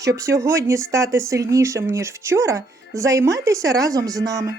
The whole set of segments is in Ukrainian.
Щоб сьогодні стати сильнішим, ніж вчора, займайтеся разом з нами.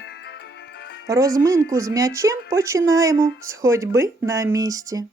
Розминку з м'ячем починаємо з ходьби на місці.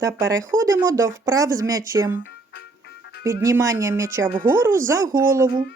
Та переходимо до вправ з м'ячем. Піднімання м'яча вгору за голову.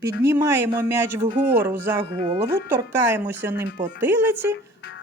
Піднімаємо м'яч вгору за голову, торкаємося ним потилиці,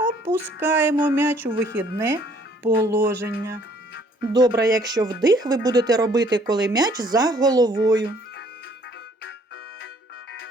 опускаємо м'яч у вихідне положення. Добре, якщо вдих ви будете робити, коли м'яч за головою.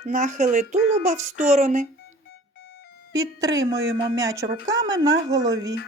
Нахили тулуба в сторони. Підтримуємо м'яч руками на голові.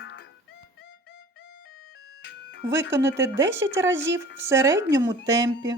Виконати 10 разів в середньому темпі.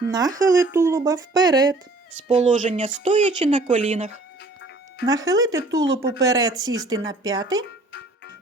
Нахили тулуба вперед, з положення стоячи на колінах. Нахилити тулуб уперед, сісти на п'яти,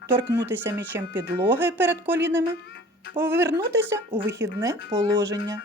торкнутися м'ячем підлоги перед колінами, повернутися у вихідне положення.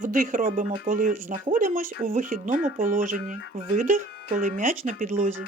Вдих робимо, коли знаходимось у вихідному положенні. Видих, коли м'яч на підлозі.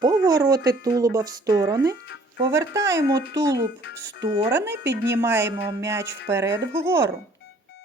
Повороти тулуба в сторони. Повертаємо тулуб в сторони, піднімаємо м'яч вперед вгору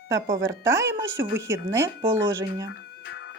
та повертаємось у вихідне положення.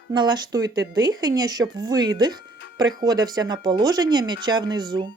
Налаштуйте дихання, щоб видих приходився на положення м'яча внизу.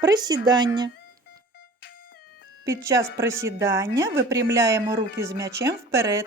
Присідання. Під час присідання випрямляємо руки з м'ячем вперед.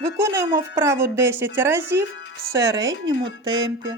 Виконуємо вправу 10 разів в середньому темпі.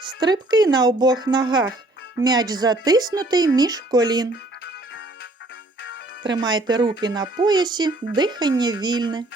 Стрибки на обох ногах. М'яч затиснутий між колін. Тримайте руки на поясі, дихання вільне.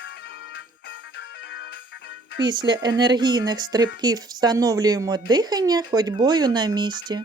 Після енергійних стрибків встановлюємо дихання ходьбою на місці.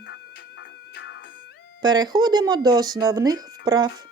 Переходимо до основних вправ.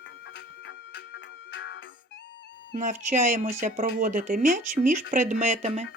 Навчаємося проводити м'яч між предметами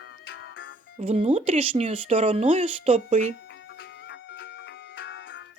внутрішньою стороною стопи.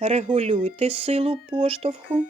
Регулюйте силу поштовху.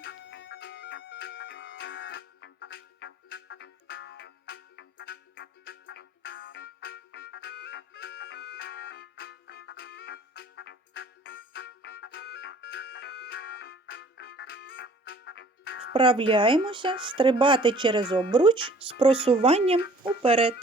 Вправляємося стрибати через обруч з просуванням уперед.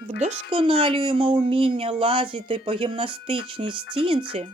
Вдосконалюємо уміння лазити по гімнастичній стінці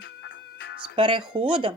з переходом,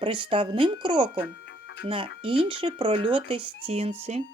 приставним кроком на інші прольоти стінці.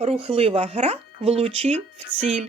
Рухлива гра влучі в ціль.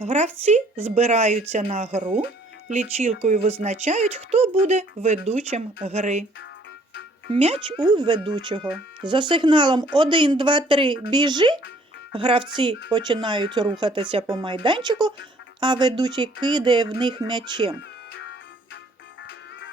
Гравці збираються на гру, лічилкою визначають, хто буде ведучим гри. М'яч у ведучого. За сигналом 1, 2, 3 біжи. Гравці починають рухатися по майданчику, а ведучий кидає в них м'ячем.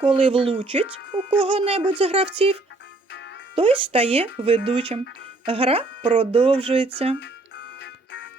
Коли влучить у кого-небудь з гравців, той стає ведучим. Гра продовжується.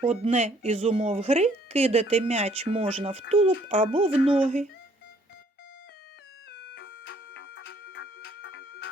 Одне із умов гри кидати м'яч можна в тулуб або в ноги.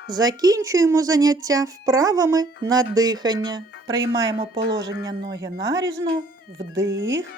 Закінчуємо заняття вправами на дихання. Приймаємо положення ноги нарізно, вдих,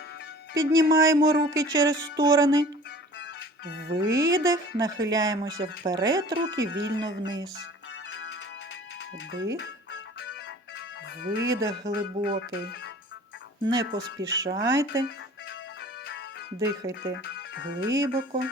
піднімаємо руки через сторони, видих, нахиляємося вперед, руки вільно вниз. Вдих, видих глибокий. Не поспішайте, дихайте глибоко.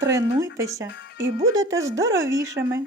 Тренуйтеся і будете здоровішими.